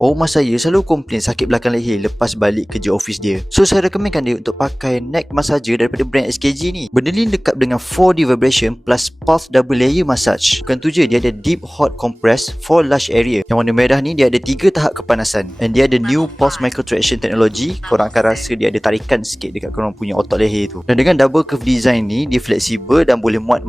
Oma saya selalu komplain sakit belakang leher lepas balik kerja office dia. So saya rekomenkan dia untuk pakai neck massager daripada brand SKG ni. Benda ni dekat dengan 4D vibration plus pulse double layer massage. Bukan tu je, dia ada deep hot compress for large area. Yang warna merah ni dia ada 3 tahap kepanasan. And dia ada new pulse microtraction technology. Korang akan rasa dia ada tarikan sikit dekat korang punya otot leher tu. Dan dengan double curve design ni, dia fleksibel dan boleh muat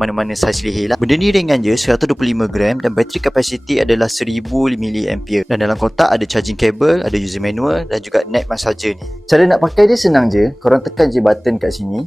mana-mana saiz leher lah. Benda ni ringan je, 125 gram dan bateri capacity adalah 1000 mAh. Dan dalam kotak ada charging cable, ada user manual dan juga neck massager ni. Cara nak pakai dia senang je. Korang tekan je button kat sini.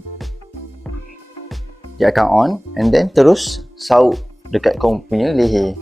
Dia akan on and then terus saut dekat korang punya leher.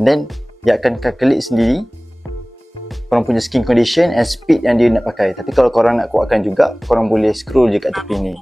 And then dia akan klik sendiri korang punya skin condition and speed yang dia nak pakai. Tapi kalau korang nak kuatkan juga, korang boleh scroll je kat tepi ni.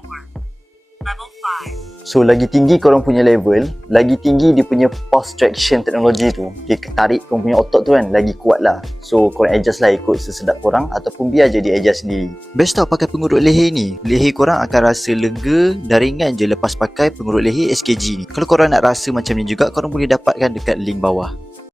So lagi tinggi korang punya level, lagi tinggi dia punya pulse traction teknologi tu. Dia tarik korang punya otot tu kan, lagi kuat lah. So korang adjust lah ikut sesedap korang ataupun biar je dia adjust sendiri. Best tau pakai pengurut leher ni. Leher korang akan rasa lega dan ringan je lepas pakai pengurut leher SKG ni. Kalau korang nak rasa macam ni juga, korang boleh dapatkan dekat link bawah.